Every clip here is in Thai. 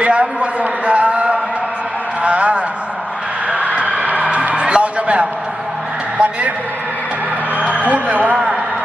ดีครับทุกคนสวัสดีครับอ่าเราจะแบบ วันนี้พูดเลยว่า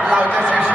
เราจะชิวๆ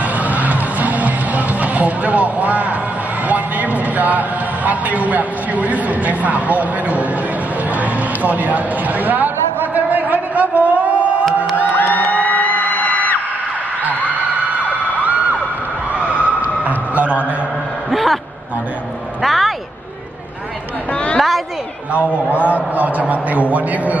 เราบอกว่าเราจะมาติววันนี้คือ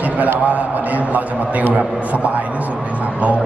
คิดไว้แล้วว่าวันนี้เราจะมาติวแบบสบายที่สุดในสามโลก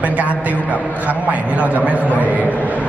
เป็นการติวแบบครั้งใหม่ที่เราจะไม่เคย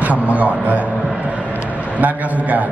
ทำมาก่อนด้วย นั่นก็คือการ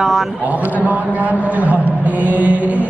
นอน อ๋อคุณจะนอนกันคุณจะนอนเอ๊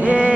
เย้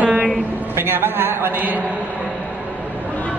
เฮ้ยเป็นไงบ้างฮะวันนี้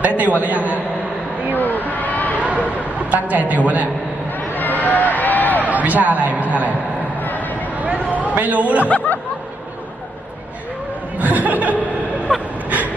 ได้ติวอะไรยังฮะอยู่ ตั้งใจติววะเนี่ย วิชาอะไรวิชาอะไร ไม่รู้เลย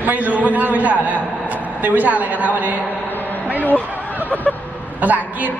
ไม่รู้ไม่รู้วิชาอะไรอะติววิชาอะไรกันครับวันนี้ ไม่รู้ ภาษาอังกฤษ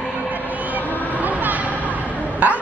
อะ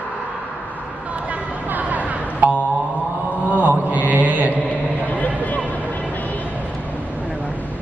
อ๋อโอเค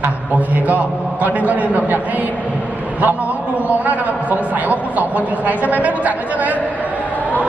อะโอเคก็ก่อนหนึ่งก่อนหนึ่งแบบอยากให้ น้องๆดูมองหน้ากันแบบสงสัยว่าคุณสองคนคือใครใช่ไหมไม่รู้จักเลยใช่ไหม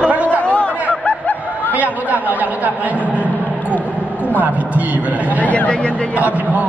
ไม่รู้จักเลยใช่ไหมเนี่ยไม่อยากรู้จักเราอยากรู้จักไหมกูกูมาผิดที่ไปเลยใจเย็นใจเย็นใจเย็นอ๋อผิดห้อง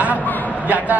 อะอยากจะ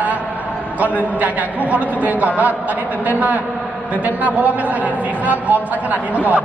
ก่อนอื่นอยากอยากรู้ความรู้สึกตัวเองก่อนว่าตอนนี้ตื่นเต้นมากตื่นเต้นมากเพราะว่าไม่เคยเห็นสีข้ามพร้อมชัดขนาดนี้มาก่อน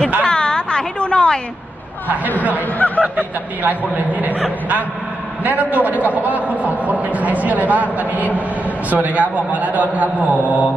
อิจฉาถ่ายให้ดูหน่อย ถ่ายให้ดูหน่อยจะตีจะตีหลายคนเลยที่เนี่ยอะ แนะนำตัวกันดีกว่าครับว่าคุณสองคนเป็นใครชื่ออะไรบ้างตอนนี้ สวัสดีครับผมวรดลครับผม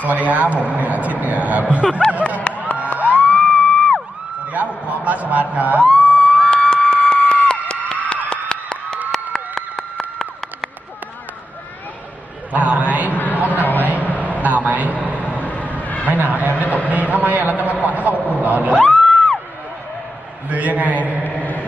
สวัสดีครับผมเหนือทิศเหนือครับ สวัสดีครับผมพร้อมราชบัณครับ หนาวไหมห้องหนาวไหมหนาวไหม ไม่หนาวแอร์ไม่ตกนี่ทำไมอะเราจะมากอดให้เขาอบอุ่นเหรอหรือหรือยังไง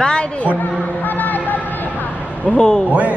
ได้ดิคุณโอ้โหโอ้ย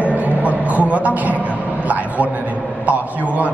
คุณคุณก็ต้องแข่งกับหลายคนนะดิต่อคิวก่อน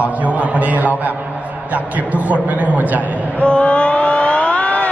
ต่อคิวก่อนพอดีเราแบบ อยากเก็บทุกคนไว้ในหัวใจ โอ้ย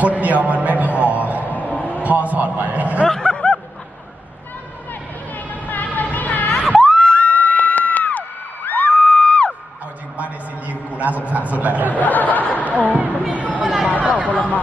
คนเดียวมันไม่พอพ่อสอนไว้ เอาจริงป้าในซีรีส์กูน่าสงสารสุดแหละ โอ้คนละมาเปล่าคนละมา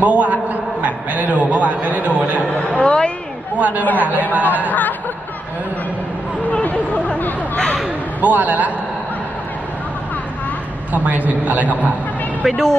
เมื่อวานแหมไม่ได้ดูเมื่อวานไม่ได้ดูเนี่ย เอ้ย เมื่อวานเดินมาหาอะไรมาเออเมื่อวานอะไรนะทำไม ถึงอะไรคำถามไปดู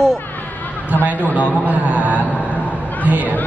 ทำไมดูน้องเข้ามาหาเท่อะ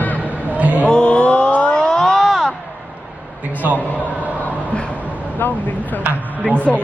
เท่โอ้ดึงส่งล่องดึงส่งอะดึงส่ง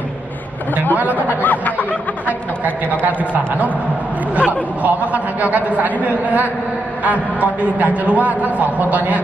อย่างน้อยเราก็จะเป็นให้ให้เกี่ยวกับเกี่ยวกับการศึกษาเนาะขอมาคำถามเกี่ยวกับการศึกษานิดนึงนะฮะอะก่อนอื่นอยากจะรู้ว่าทั้งสองคนตอนเนี้ย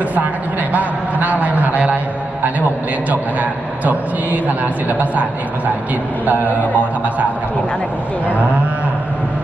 ศึกษากันอยู่ที่ไหนบ้างคณะอะไรมหาลัยอะไร อันนี้ผมเรียนจบนะฮะจบที่คณะศิลปศาสตร์เอกภาษาอังกฤษเอ่อมธรรมศาสตร์ครับผกินม อะไรของเจ๊อ่า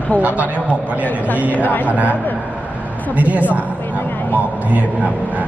โถครับตอนนี้ผมก็เรียนอยู่ที่อ่าคณะนิเทศศาสตร์ครับของมอกรุงเทพครับอะ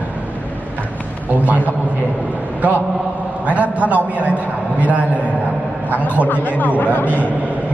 โอเคครับโอเค ก็ ไม่ถ้าถ้าน้องมีอะไรถามพี่ได้เลยครับ ทั้งคนที่เรียนอยู่แล้วมี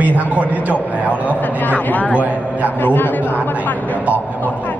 มีทั้งคนที่จบแล้วแล้วก็คนที่เรียนอยู่ด้วย อยากรู้แบบพาร์ทไหนเดี๋ยวตอบให้หมดเลย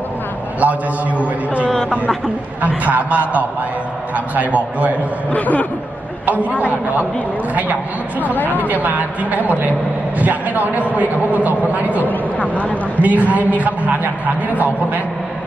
เราจะชิลกันจเอริงอตำนาน อะถามมาต่อไป ถามใครบอกด้วย เอางี้ดีกว่าเดี๋ยวขยำชุดคำถามที่เตรียมมาทิ้งไปให้หมดเลย อยากให้น้องได้คุยกับพวกคุณสองคนมากที่สุด ถามว่าอะไรวะมีใครมีคำถามอยากถามที่ทั้งสองคนไหม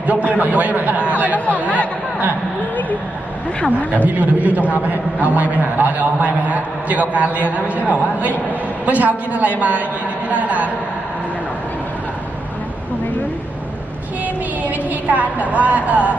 ยกมือหน่อยยกมือหน่อยอะไรนะอะถามว่า เดี๋ยวพี่ริวเดี๋ยวพี่ริวจะพาไปให้เอาไม้ไปหาอ๋อเดี๋ยวเอาไมค์ไปฮะเกี่ยวกับการเรียนนะไม่ใช่แบบว่าเฮ้ยเมื่อเช้ากินอะไรมาอย่างงี้ไม่ได้นะตรงไหนเลยที่มีวิธีการแบบว่าเอ่อ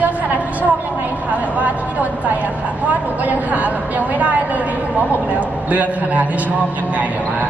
เลือกคณะที่ชอบยังไงคะแบบว่าที่โดนใจอะค่ะ เพราะว่าหนูก็ยังหาแบบยังไม่ได้เลยอยู่ม .6 แล้ว เลือกคณะที่ชอบยังไงอะมา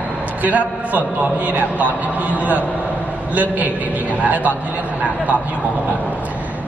คือถ้าส่วนตัวพี่เนี่ยตอนที่พี่เลือกเลือกเอกจริงๆอะนะไอตอนที่เลือกคณะตอนที่อยู่ม .6 อะ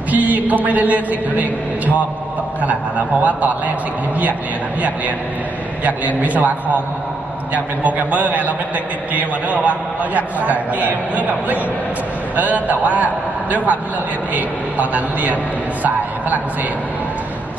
พี่ก็ไม่ได้เลือกสิ่งที่ตัวเองชอบขนาดนั้นนะเพราะว่าตอนแรกสิ่งที่พี่อยากเรียนนะพี่อยากเรียน อยากเรียนวิศวะคอมอยากเป็นโปรแกรมเมอร์ไงเราเป็นเด็กติดเกมอะเนอะว่าเราอยากสร้างเกมเพื่อแบบเฮ้ยเออแต่ว่า ด้วยความที่เราเรียนเอกตอนนั้นเรียนสายฝรั่งเศส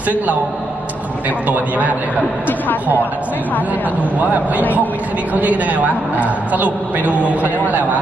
ซึ่งเราเต็มตัวดีมากเลยแบบขอหนังสือเพื่อนมาดูว่าแบบเฮ้ยห้องวิทย์คณิตเขาเรียนยังไงวะสรุปไปดูเขาเรียกว่าอะไรวะ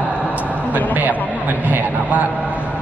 เหมือนแบบเหมือนแผนนะว่า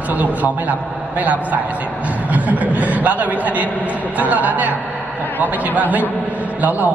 สรุปเขาไม่รับไม่รับสายศิลป์รับแต่วิทย์คณิตซึ่งตอนนั้นเนี่ยผมก็ไม่คิดว่าเฮ้ยแล้วเรา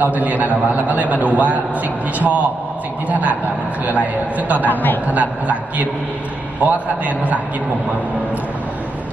เราจะเรียนอะไรวะเราก็เลยมาดูว่าสิ่งที่ชอบสิ่งที่ถนัดมันคืออะไร ซึ่งตอนนั้นผมถนัดภาษาอังกฤษ เพราะว่าคะแนนภาษาอังกฤษผมมัน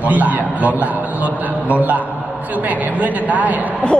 ล้นหลามดีอะล้นหลาม มันล้นอะล้นหลามคือแบ่งให้เพื่อนยังได้อะโอ้โห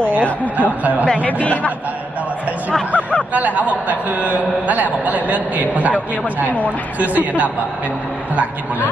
ใครวะแบ่งให้พี่ปะแต่ว่าใช้ชีวิตนั่นแหละครับผมแต่คือนั่นแหละผมก็เลยเลือกเอกภาษาอังกฤษเดี๋ยวมีคนใช่ขี้โม้นะคือสี่อันดับอะเป็นภาษาอังกฤษหมดเลย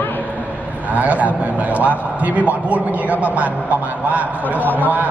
อ่าก็คือเหมือนเหมือนกับว่าที่พี่บอลพูดเมื่อกี้ก็ประมาณประมาณว่าคือด้วยความที่ว่า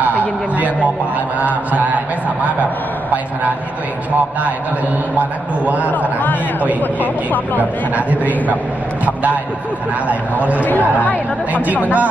อ่าใจเย็นๆนะเรียนมปลายมาใช่ มันไม่สามารถแบบไปคณะที่ตัวเองชอบได้ก็เลยมานั่งดูว่าคณะที่ตัวเองเรียนเก่งหรือแบบคณะที่ตัวเองแบบทำได้เนี่ยคณะอะไรเขาก็เลยไม่รู้ไม่แล้วด้วยแต่ความจริงๆมันก็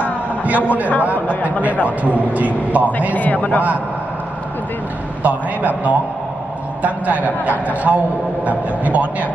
ที่พี่ก็พูดเลยว่ามันเป็นมันเมเลยนแบบออทูจริงต่อให้สมมติว่า ตื่นเต้นต่อให้แบบน้องตั้งใจแบบอยากจะเข้าแบบอย่างพี่บอสเนี่ย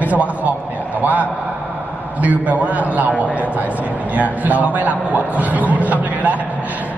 วิศวะคอมเนี่ยแต่ว่า ลืมไปว่าเราอะเรียนสายศิลป์อย่างเงี้ยคือเขาไม่รับบวชคุณทำยังไงได้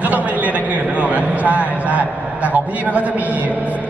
ก็ต้องไปเรียนอย่างอื่นนึกออกไหมใช่ใช่แต่ของพี่มันก็จะมี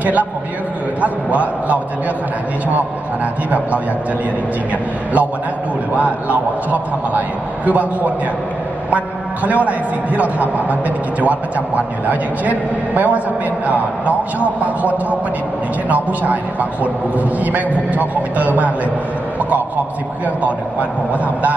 เคล็ดลับของพี่ก็คือ ถ้าสมมติว่าเราจะเลือกคณะที่ชอบคณะที่แบบเราอยากจะเรียนจริงๆเนี่ยเรามานั่งดูเลยว่าเราอะชอบทำอะไร คือบางคนเนี่ยมันเขาเรียกว่าอะไรสิ่งที่เราทำอะมันเป็นกิจวัตรประจำวันอยู่แล้ว อย่างเช่น ไม่ว่าจะเป็นอ่าน้องชอบบางคนชอบประดิษฐ์อย่างเช่นน้องผู้ชายเนี่ยบางคนโอ้โหพี่แม่งผมชอบคอมพิวเตอร์มากเลย ประกอบคอมสิบเครื่องต่อหนึ่งวันผมก็ทำได้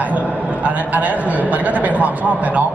อันนั้นอันนั้นก็คือมันก็จะเป็นความชอบแต่น้อง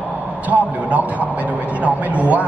ชอบหรือน้องทำไปโดยที่น้องไม่รู้ว่า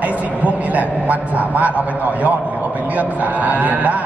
ไอ้สิ่งพวกนี้แหละมันสามารถเอาไปต่อยอดหรือเอาไปเลือกสาขาเรียนได้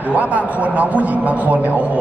หรือว่าบางคนน้องผู้หญิงบางคนเนี่ยโอ้โห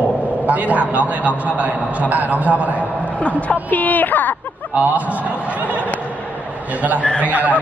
บางนี่คนถามน้องเลยน้องชอบอะไรน้องชอบอะอ่าไรน้องชอบอะไร น้องชอบพี่ค่ะ อ๋อ เห็นปะล่ะเป็นไงล่ะ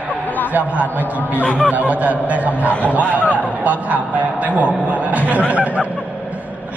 จะผ่านมากี่ปีเราก็จะได้คำถามผมว่าตอนถามไปในหัวผมอะนะ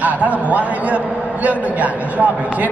อ่าถ้าสมมติว่าให้เลือกเรื่องหนึ่งอย่างที่ชอบอย่างเช่น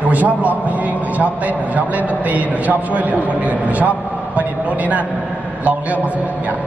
หนูชอบร้องเพลงหนูชอบเต้นหนูชอบเล่นดนตรีหนูชอบช่วยเหลือคนอื่นหนูชอบประดิษฐ์โน่นนี่นั่น ลองเลือกมาสักหนึ่งอย่าง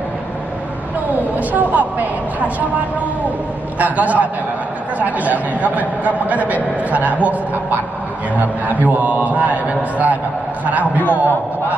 หนูชอบออกแบบค่ะชอบวาดรูปอะก็ชัดอยู่แล้วก็ชัดอยู่แล้วไงก็เป็นก็มันก็จะเป็นคณะพวกสถาปัตย์อย่างเงี้ยครับอ่าพี่วอใช่เป็นสไตล์แบบคณะของพี่วอแต่ว่า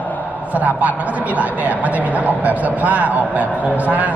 สถาปัตย์มันก็จะมีหลายแบบ มันจะมีทั้งออกแบบเสื้อผ้าออกแบบโครงสร้าง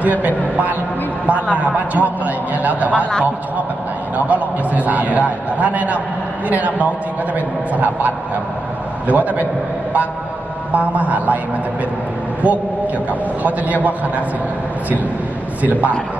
ที่มันเป็นบ้านบ้านนาบ้านช่องอะไรอย่างเงี้ยแล้วแต่ว่าบ้านร้างน้องชอบแบบไหนน้องก็ลองไปศึกษาดูได้ แต่ถ้าแนะนำที่แนะนำน้องจริงก็จะเป็นสถาปัตย์ครับ หรือว่าจะเป็นบางบางมหาลัยมันจะเป็นพวกเกี่ยวกับเขาจะเรียกว่าคณะศิลป์ศิลป์ศิลปะเนี่ย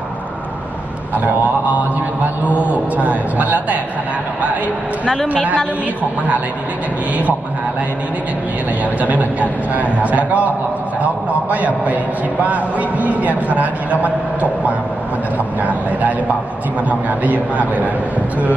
อะไรอ๋แบอบนั้น อ๋อที่เป็นวาดรูปใช่ใช่ มันแล้วแต่คณะแบบว่าเอ้ยนารุมิตคณะนารุมิต ของมหาลัยนี้เรียกอย่างนี้ ของมหาลัยนี้เรียกอย่างนี้อะไรเงี้ยมันจะไม่เหมือนกันใช่ครับ แล้วก็ต้องลองศึกษา น้องน้องก็อย่าไปคิดว่าเฮ้ยพี่เรียนคณะนี้แล้วมันจบมามันจะทำงานอะไรได้หรือเปล่า จริงมันทำงานได้เยอะมากเลยนะ คือ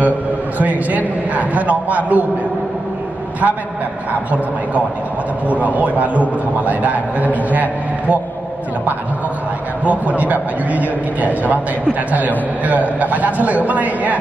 คืออย่างเช่นอะถ้าน้องวาดรูปเนี่ย ถ้าเป็นแบบถามคนสมัยก่อนเนี่ยเขาก็จะพูดว่าโอ้ยวาดรูปมันทำอะไรได้ มันก็จะมีแค่พวกศิลปะที่เขาขายกัน พวกคนที่แบบอายุเยอะๆแก่ๆใช่ป่ะเต้นอาจารย์เฉลิม เออแบบอาจารย์เฉลิมอะไรอย่างเงี้ย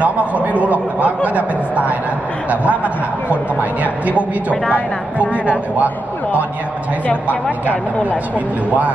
น้องบางคนไม่รู้หรอกแต่ว่าก็จะเป็นสไตล์นะ แต่ถ้ามาถามคนสมัยเนี้ยที่พวกพี่จบไม่ไปได้นะพวกพี่ไม่บได้นะอกเลยว่า ตอนเนี้ยมันใช้ศิลปะแกว่าในการแกมันโดนหลายดำเนินชีวิตคนหรือว่า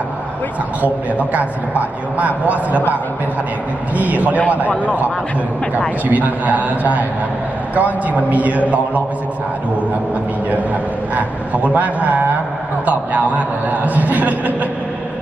สังคมเนี่ยต้องการศิลปะเยอะมากเพราะว่าศิลปะมันเป็นแขนงหนึ่งที่เขาเรียกว่าอะไรบอลหล่เป็นอความมากบันเทิงกับไม่ชีวิตเหมือนกันอ่าใช่ครับก็จริงๆมันมีเยอะลองลองไปศึกษาดูครับ มันมีเยอะครับอะขอบคุณมากครับต้องตอบยาวมากเลยนะ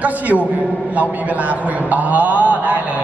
ก็ชิวคือเรามีเวลาคุยกันต่อ๋ออได้เลย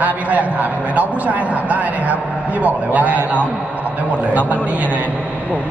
อ่ามีใครอยากถามอีกไหมน้องผู้ชายถามได้นะครับ พี่บอกเลยว่ายังไงน้อง ตอบได้หมดเลยน้องบันนี่ยังไงผม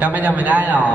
จำไม่จำไม่ได้หรอ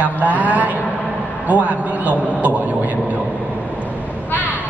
จำได้ เมื่อวานนี่ลงตั๋วอยู่เห็นอยู่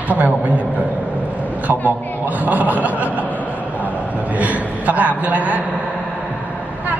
ทำไมผมไม่เห็นเลยเขาบอกว่าอ่าโอเคคำถามคืออะไรฮะ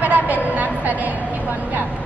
ไม่ได้เป็นนักแสดงพี่บอลอยากเป็นอะไรคะ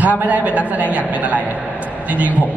ถ้าไม่ได้เป็นนักแสดงอยากเป็นอะไร จริงๆผม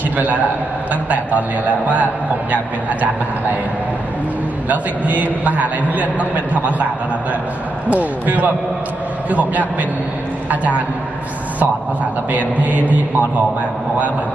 คิดไว้แล้วล่ะตั้งแต่ตอนเรียนแล้วว่าผมอยากเป็นอาจารย์มหาลัย แล้วสิ่งที่มหาลัยที่เลือกต้องเป็นธรรมศาสตร์เท่านั้นด้วยโอ้คือแบบคือผมอยากเป็นอาจารย์สอนภาษาสเปนที่ที่มอทอมากเพราะว่าเหมือน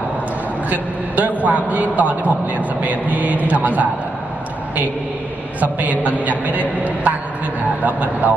คือด้วยความที่ตอนที่ผมเรียนสเปนที่ที่ธรรมศาสตร์อะเอก สเปนมันยังไม่ได้ตั้งขึ้นอะแล้วเหมือนเรา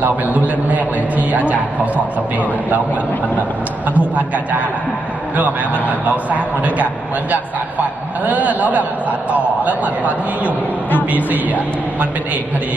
เราเป็นรุ่นแรกๆเลยที่อาจารย์เขาสอนสเปนอะแล้วเหมือนมันแบบมันผูกพันกับอาจารย์อะเรื่องไหมมันเหมือนเราสร้างมาด้วยกัน เหมือนอยากสารฝัน เออ แล้วแบบสารต่อ แล้วเหมือนตอนที่อยู่อยู่ปีสี่อะ มันเป็นเอกพอดี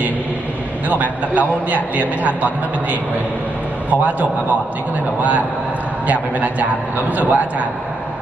นึกออกไหมแล้วเนี่ยเรียนไม่ทันตอนที่มันเป็นเอกเลย เพราะว่าจบมาก่อนนี่ก็เลยแบบว่า อยากไปเป็นอาจารย์เรารู้สึกว่าอาจารย์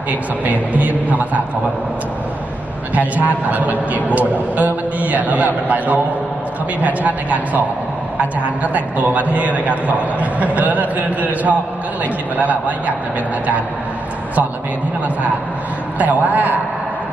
เอกสเปนที่ธรรมศาสตร์เขาแบบ แพชชั่นอะมันมันเก่งโลดอะเออมันดีอะแล้วแบบเป็นใบเขารุ่นเขามีแพชชั่นในการสอนอาจารย์ก็แต่งตัวมาเท่ในการสอนอะเออคือคือชอบก็เลยคิดไว้แล้วแหละว่าอยากจะเป็นอาจารย์สอนสเปนที่ธรรมศาสตร์ แต่ว่า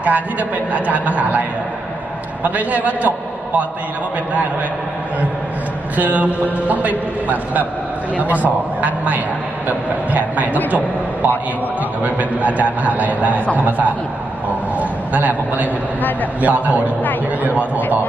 การที่จะเป็นอาจารย์มหาลัยอะมันไม่ใช่ว่าจบปอตรีแล้วมาเป็นได้ด้วย คือมันต้องไปแบบแบบต้องมาสอบอันใหม่อะแบบแบบแผนใหม่ต้องจบปอเอกถึงจะไปเป็นอาจารย์มหาลัยได้สองธรรมศาสตร์ขีดอ๋อ นั่นแหละผมก็เลยน่าจะเรียนวโทดิพี่ก็เรียนวโทต่อ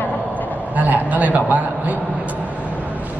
นั่นแหละก็เลยแบบว่าเฮ้ย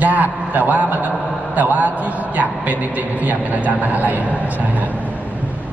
ยากแต่ว่ามันก็แต่ว่าที่อยากเป็นจริงๆคืออยากเป็นอาจารย์มหาลัยใช่ฮะ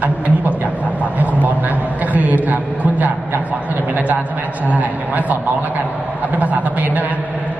อันอันนี้แบบอยากสานฝันให้คุณบอลนะ ก็คือครับคุณอยากอยากสอนคุณอยากเป็นอาจารย์ใช่ไหมใช่อย่างน้อยสอนน้องแล้วกันเอาเป็นภาษาสเปนได้ไหม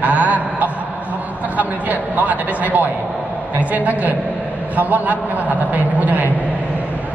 อะเอาคำคำสักคำหนึ่งที่น้องอาจจะได้ใช้บ่อย อย่างเช่นถ้าเกิดคำว่ารักในภาษาสเปนพูดยังไง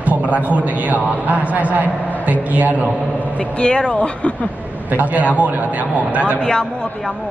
ผมรักคุณอย่างนี้เหรออ่าใช่ใช่ เตเกียโร te quiero เอาเตียโมเลยว่าเตียโมน่าจะ oh, te amo te amo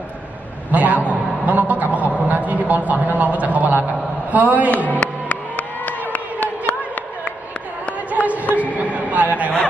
น้เดี๋ยวองๆน้องๆต้องกลับมาขอบคุณนะที่พี่บอลสอนให้น้องๆรู้จักคำว่ารักอะ เฮ้ย มายังไงวะ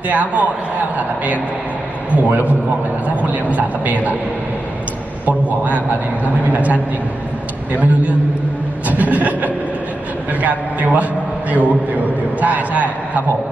เตียโมใช่ภาษาสเปนโหแล้วผมบอกเลยนะถ้าคุณเรียนภาษาสเปนอะปวดหัวมากอันนี้ถ้าไม่มีแพชชั่นจริงเรียนไม่รู้เรื่อง เป็นการติววะติวติวติว ใช่ใช่ครับผมขอบคุณ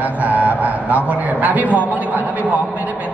มากครับอะน้องคนอื่นไหมอะพี่พร้อมบ้างดีกว่าถ้าพี่พร้อมไม่ได้เป็น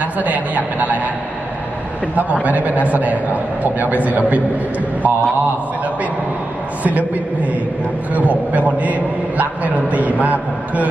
นักแสดงเนี่ยอยากเป็นอะไรฮะถ้าผมไม่ได้เป็นนักแสดงอะผมยังเป็นศิลปิน อ๋อ ศิลปิน ศิลปินเพลงครับ คือผมเป็นคนที่รักในดนตรีมาก ผมคือ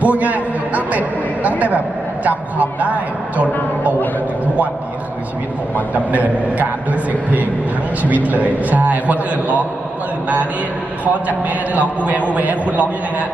พูดง่ายคือตั้งแต่ตั้งแต่แบบจำความได้จนโตจนถึงทุกวันนี้คือชีวิตผมมันดำเนินการด้วยเสียงเพลงทั้งชีวิตเลย ใช่ คนอื่นร้องตื่นมานี่คลอดจากแม่ได้ร้องอูแวอูแวคุณร้องยังไงฮะ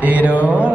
เอเดอร์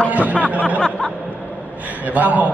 เห็นปะครับผม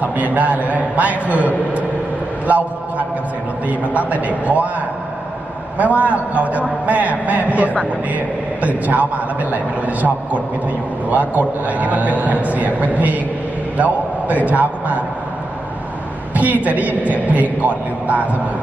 สำเนียงได้เลย ไม่คือ เราผูกพันกับเสียงดนตรีมาตั้งแต่เด็กเพราะว่า ไม่ว่าเราจะแม่แม่พี่คนนี้ ตื่นเช้ามาแล้วเป็นไรไม่รู้จะชอบกดวิทยุหรือว่ากดอะไรที่มันเป็นแผ่นเสียงเป็นเพลง แล้วตื่นเช้าขึ้นมา พี่จะได้ยินเสียงเพลงก่อนลืมตาเสมอ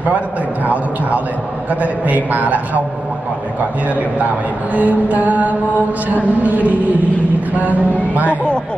ไม่ว่าจะตื่นเช้าทุกเช้าเลย ก็จะเพลงมาแล้วเข้าหูมา ก่อนเลยก่อนที่จะลืมตามาอีกลืมตามองฉันดีๆอีกครั้งไม่โอ้โห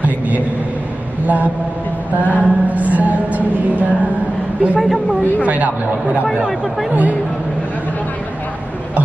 เพลงนี้หลับตาสักทีนะปิดไฟทำไมไฟดับเลยวะกดไฟหน่อยกดไฟหน่อย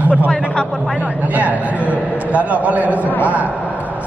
กดไฟนะครับกดไฟหน่อยเนี่ยคือแล้วเราก็เลยรู้สึกว่า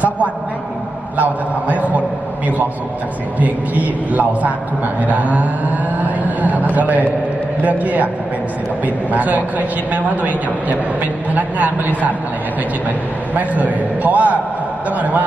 สักวันหนึ่งเราจะทำให้คนมีความสุขจากเสียงเพลงที่เราสร้างขึ้นมาให้ได้ก็เลย เลือกที่อยากจะเป็นศิลปินมากเคกยว่า เคยคิดไหมว่าตัวเองอยากจะเป็นพนักงานบริษัทอะไรเงี้ยเคยคิดไหม ไม่เคย เพราะว่าต้องบอกเลยว่า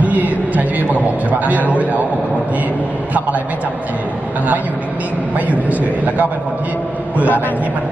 พี่ใช้ชีวิตมากับผมใช่ปะอ่าฮะพี่รู้อยู่แล้วว่าผมเป็นคนที่ทำอะไรไม่จำเจอ่าฮะไม่อยู่นิ่งๆ ไม่อยู่เฉยๆ แล้วก็เป็นคนที่เบื่ออะไรที่มัน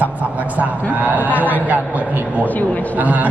ซ้ำๆซักๆอ่ายกเป็นการเปิดเพลงบนชิวไงชิว อ่าฮะ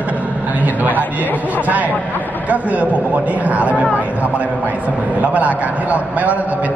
อันนี้เห็นด้วย อันนี้ใช่ ก็คือผมเป็นคนที่หาอะไรใหม่ๆทำอะไรใหม่ๆเสมอ แล้วเวลาการที่เราไม่ว่าจะเป็น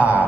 อ่า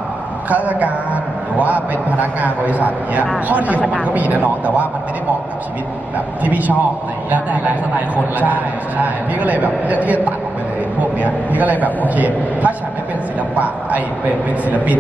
ข้าราชการ หรือว่าเป็นพนักงานบริษัทเนี้ย อ่าข้อดีของมันก็มีนะน้อง แต่ว่ามันไม่ได้เหมาะกับชีวิตแบบที่พี่ชอบอะไรอย่างเงี้ยแล้วแต่ไลฟ์สไตล์คนละกัน ใช่ใช่พี่ก็เลยแบบเลือกที่จะตัดออกไปเลย พวกเนี้ยพี่ก็เลยแบบโอเค ถ้าฉันไม่เป็นศิลปะไอเป็นเป็นศิลปิน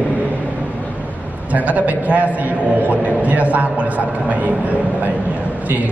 ฉันก็จะเป็นแค่ซีอคนหนึ่งที่จะสร้างบริษัทขึ้นมาเองเลยอะไรอย่างเงี้ยจริง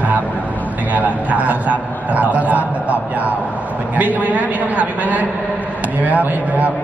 ครับยังไงล่ะถามสั้นๆแต่ถามตอบยาสั้วนๆแต่ตอบยาวเป็นไงมีไหมฮะมีคำถามอีกไหมฮะมีไหมครับมีไหมครับ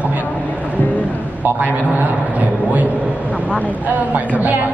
คอมเมนต์ ปอไปไหมทุกท่านโอเคโอ้ย ถามว่าอะไรเออไปเถอะเรียน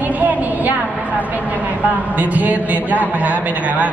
นิเทศนี่ยากนะคะ เป็นยังไงบ้าง นิเทศเรียนยากไหมฮะ เป็นยังไงบ้าง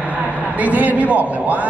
นิเทศพี่บอกเลยว่า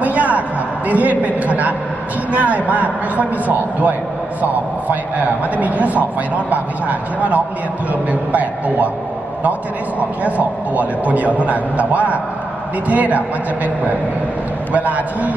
ไม่ยากครับ นิเทศเป็นคณะที่ง่ายมากไม่ค่อยมีสอบด้วย สอบไฟเอ่อมันจะมีแค่สอบไฟนอลบางวิชาเช่นว่าน้องเรียนเทอมหนึ่งแปดตัว น้องจะได้สอบแค่สองตัวหรือตัวเดียวเท่านั้น แต่ว่านิเทศอะมันจะเป็นเหมือนเวลาที่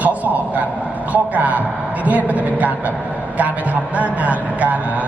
เขาสอบกันข้อกานิเทศมันจะเป็นการแบบ การไปทำหน้างานหรือการอ่า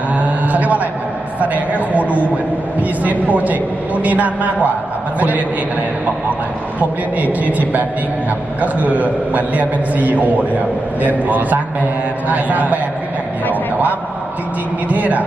เขาเรียกว่าอะไรเหมือนแสดงให้ครูดูเหมือนพรีเซนต์โปรเจกต์นู่นนี่นั่นมากกว่าครับมันคุไม่ณได้ เรียนเองอะไรบอกน้องหน่อยผมเรียนเอก Creative Branding ครับ ก็คือเหมือนเรียนเป็น CEO เลยครับ เรียนอ๋อสร้างแบรนด์ใช่สร้างแบรนด์ขึ้นอย่างเดียว แต่ว่าจริง ๆ นิเทศอะ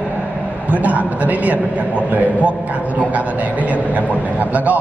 พื้นฐานมันจะได้เรียนเหมือนกันหมดเลย พวกการแสดงการแสดงได้เรียนเหมือนกันหมดเลยครับ แล้วก็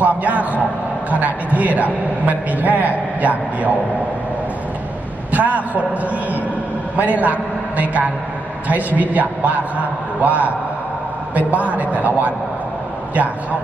ความยากของคณะนิเทศอะ มันมีแค่อย่างเดียว ถ้าคนที่ ไม่ได้รักในการใช้ชีวิตอย่างบ้าคลั่งหรือว่าเป็นบ้าในแต่ละวันอย่าเข้า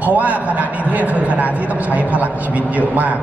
เพราะว่าคณะนิเทศคือคณะที่ต้องใช้พลังชีวิตเยอะมาก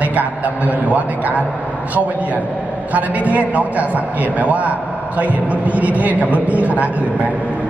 ในการดำเนินหรือว่าในการเข้าไปเรียน คณะนิเทศน้องจะสังเกตไหมว่า เคยเห็นรุ่นพี่นิเทศกับรุ่นพี่คณะอื่นไหม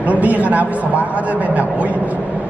รุ่นพี่คณะวิศวะก็จะเป็นแบบอุ้ย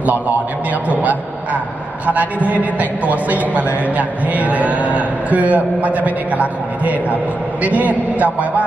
หล่อๆเนี้ยบๆถูกไหมอะคณะนิเทศนี่แต่งตัวซิ่งมาเลยอย่างเท่เลยอ่าคือมันจะเป็นเอกลักษณ์ของนิเทศครับ นิเทศจำไว้ว่า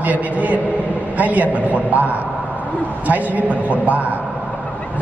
เรียนนิเทศให้เรียนเหมือนคนบ้า ใช้ชีวิตเหมือนคนบ้า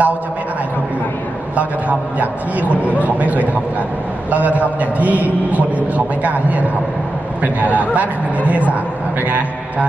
เราจะไม่อายคนอื่น เราจะทำอย่างที่คนอื่นเขาไม่เคยทำกัน เราจะทำอย่างที่คนอื่นเขาไม่กล้าที่จะทำ เป็นไงล่ะนั่นคือนิเทศศาสตร์ครับเป็นไงใช่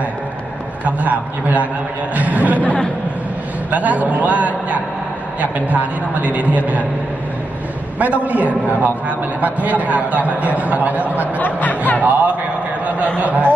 คำถามกี่พยางค์แล้วเมื่อกี้ แล้วถ้าสมมติว่าอยากอยากเป็นพระนี่ต้องมาเรียนนิเทศไหมครับไม่ต้องเรียนครับเอาข้ามไปเลยประเทศอย่างเดียวต่อไปเรียนมันไม่ได้มันไม่ต้องเรียนครับอ๋อโอเคโอเคโทษโทษโทษโอ้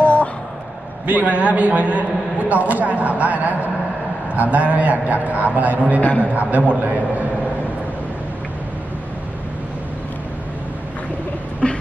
มีอีกไหมฮะมีอีกไหมฮะ คุณน้องผู้ชายถามได้นะ ถามได้นะอยากอยากถามอะไรนู่นนี่นั่นถามได้หมดเลย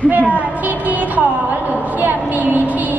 เวลาที่พี่ท้อหรือเครียดมีวิธี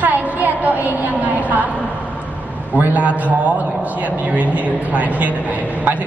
คลายเครียดตัวเองยังไงคะ เวลาท้อหรือเครียดมีวิธีคลายเครียดยังไงหมายถึง